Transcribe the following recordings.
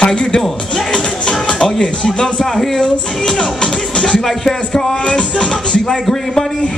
How you doing? Oh yeah, she loves high heels. She like fast cars. She like green money.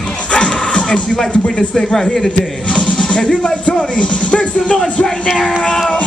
And she like to win this thing right here today. If you like Tony, make some noise right now!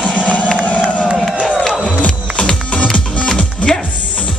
Yes!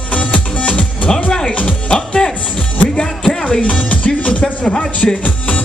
Alright, up next, we got Callie. She's a professional hot chick.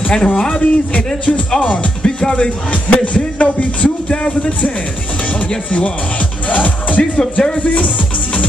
And her hobbies and interests are becoming Miss HIN NOPI 2010. Oh yes you are. She's from Jersey.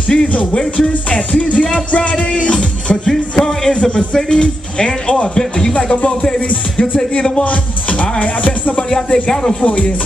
She's a waitress at TGI Fridays. Her dream car is a Mercedes and or a Bentley. You like them both, baby? You'll take either one? Alright, I bet somebody out there got them for you.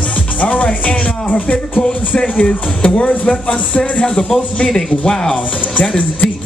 Alright, and uh, her favorite quote and saying is, the words left unsaid have the most meaning. Wow, that is deep.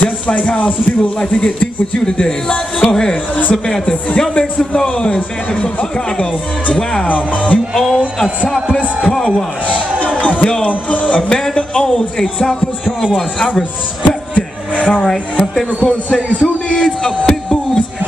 Just like how some people like to get deep with you today. Go ahead, Samantha. Y'all make some noise. Amanda from Chicago. Wow, you own a topless car wash. Y'all, Amanda owns a topless car wash. I respect that. All right. Her favorite quote says, "Who needs a big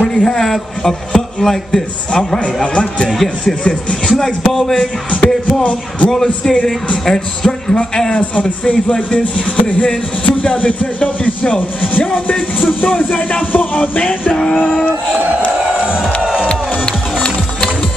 when you have a butt like this?" All right. I like that. Yes, yes, yes. She likes bowling, beer pong, roller skating, and strutting her ass on a stage like this for the hit 2010 NOPI Show. Y'all make some noise right now for Amanda.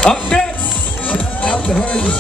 Up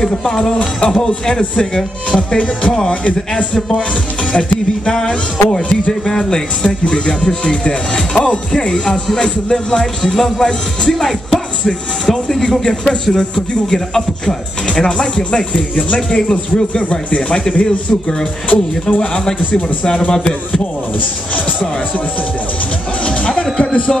is a model, a host, and a singer. Her favorite car is an Aston Martin, a DB9, or a DJ Man Lynx. Thank you, baby. I appreciate that. Okay, uh, she likes to live life. She loves life. She likes boxing. Don't think you're gonna get fresh with her, because you're gonna get an uppercut. And I like your leg game. Your leg game looks real good right there. I like them heels too, girl. Ooh, you know what? I like to see on the side of my bed. Pause. Sorry, I should have said that. Gotta cut this all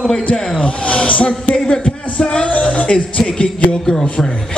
the way down. Her favorite pastime is taking your girlfriend.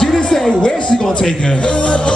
She didn't say where she's gonna take her,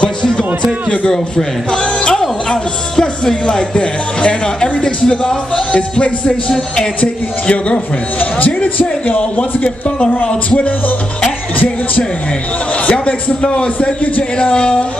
but she's gonna take your girlfriend. Oh, I especially like that. And uh, everything she's about is PlayStation and taking your girlfriend. Jada Chang, y'all, once again, follow her on Twitter at Jada Chang. Y'all make some noise. Thank you, Jada.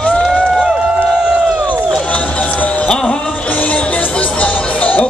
Uh-huh.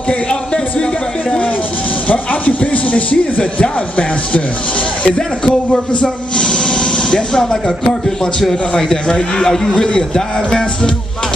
Okay, up next we got. Her occupation is she is a dive master. Is that a code word for something? That's not like a carpet muncher or nothing like that, right? You, are you really a dive master?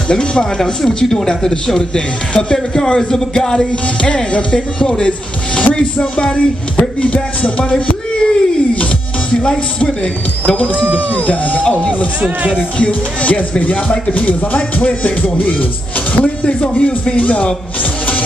Let me find out. See what you're doing after the show today. Her favorite car is a Bugatti, and her favorite quote is, "Free somebody, bring me back some money, please." She likes swimming. No wonder she's a free diver. Oh, you look so good and cute. Yes, baby, I like the heels. I like clean things on heels. Clean things on heels mean um,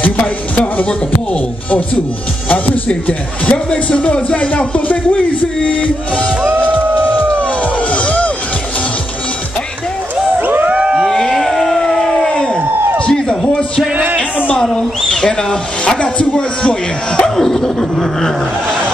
you might know how to work a pole or two. I appreciate that. Y'all make some noise right now for Big Weezy. Yeah! She's a horse trainer and a model. And uh, I got two words for you.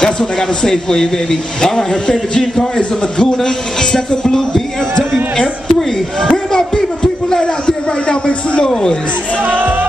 That's what I gotta say for you, baby. All right, her favorite Jeep car is a Laguna Seca Blue BMW M3. Where my beaver people at out there right now? Make some noise.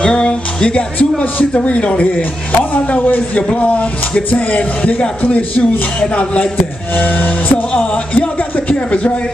Girl, you got too much shit to read on here. All I know is you're blonde, you're tan, you got clear shoes, and I like that. So, uh, y'all got the cameras, right?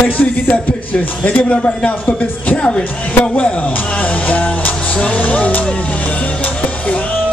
Make sure you get that picture and give it up right now for Miss Karen Noel.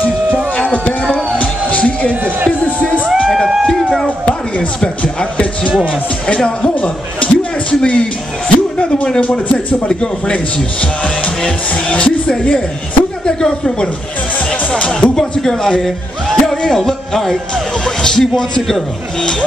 She's from Alabama. She is a physicist and a female body inspector. I bet you are. And now, hold up. You actually, you one that want to take somebody's girlfriend, ain't you? She said, yeah. Who got that girlfriend with him? Who brought your girl out here? Yo, yo, look, all right. She wants a girl.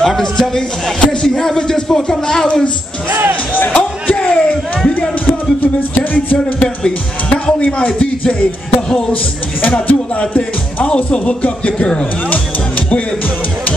I'm just telling, you, can she have it just for a couple of hours? Okay, we got a problem for Miss Kelly Turner Bentley. Not only am I a DJ, the host, and I do a lot of things, I also hook up your girl with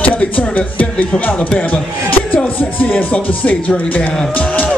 Kelly Turner Bentley from Alabama. Get your sexy ass on the stage right now.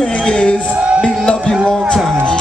Saying is, me love you long time.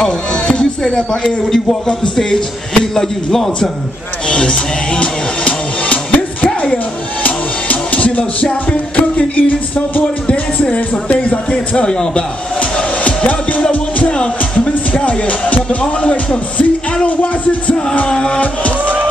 Oh, can you say that by ear when you walk off the stage? Me love you long time. Miss Kaya, she loves shopping, cooking, eating, snowboarding, dancing, and some things I can't tell y'all about. Y'all give it up one time for Miss Kaya, coming all the way from Seattle, Washington.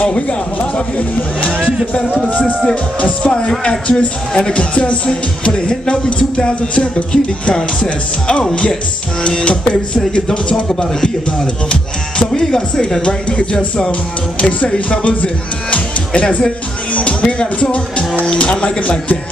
Oh, we got a lot of you. She's a medical assistant, aspiring actress, and a contestant for the HIN NOPI 2010 Bikini Contest. Oh, yes. My favorite saying is don't talk about it, be about it. So we ain't gotta say that, right? We can just um, exchange numbers and, and that's it. We ain't gotta talk. I like it like that.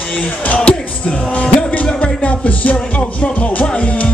Gangsta. Y'all give it up right now for Cheryl Oh, from Hawaii.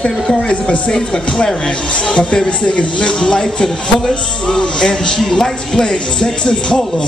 Favorite car is a Mercedes McLaren. Her favorite thing is live life to the fullest. And she likes playing Texas Hold'em.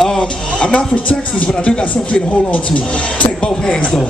Um, I'm not from Texas, but I do got something to hold on to. Take both hands though.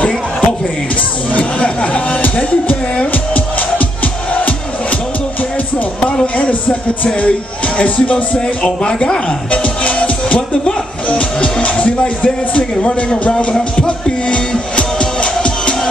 Okay? Both hands. Thank you, Pam. A model and a secretary. And she loves saying, oh my God. What the fuck? She likes dancing and running around with her puppy.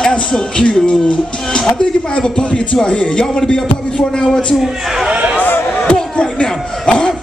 That's so cute. I think if I have a puppy or two out here. Y'all want to be a puppy for an hour or two? Walk right now. Uh-huh.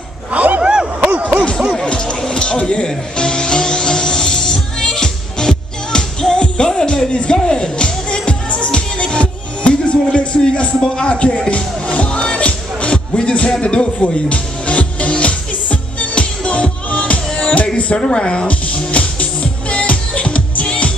Oh yeah. Go ahead, ladies. Go ahead. We just want to make sure you got some more eye candy. We just had to do it for you. Ladies, turn around.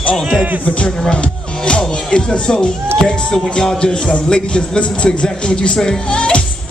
Oh, thank you for turning around. Oh, it's just so gangster when y'all just, um, lady, just listen to exactly what you say.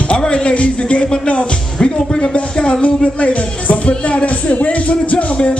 All right, ladies, you gave enough. We're going to bring them back out a little bit later. But for now, that's it. Wait for the gentlemen.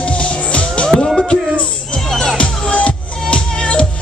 Blow them a kiss.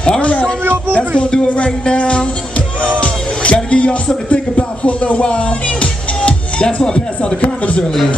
All right, that's going to do it right now. Got to give y'all something to think about for a little while. That's why I passed out the condoms earlier. Yeah,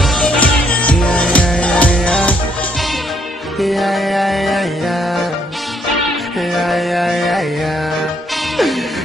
yeah, yeah, yeah. Ja. Ja, ja.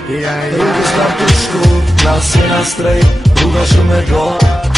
Rrugë s'ka të shku, na se na strej Rruga shumë e do,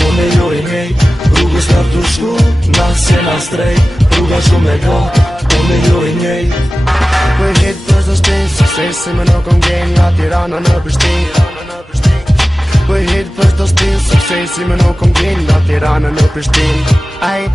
po me jo e njej Rrugë s'ka të shku, na se na strej Rruga shumë e do, po me jo e njej Për hit për së shtin Suksesi më nuk kom gjen nga tirana në Prishtin Për hit për së shtin Suksesi më nuk kom gjen nga tirana në Prishtin Aj,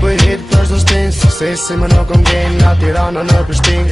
Për hit për së shtin Suksesi më nuk kom gjen nga tirana në Prishtin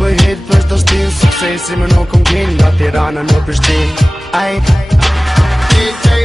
Për hit për së shtin Suksesi më nuk kom gjen nga tirana në Prishtin Aj, house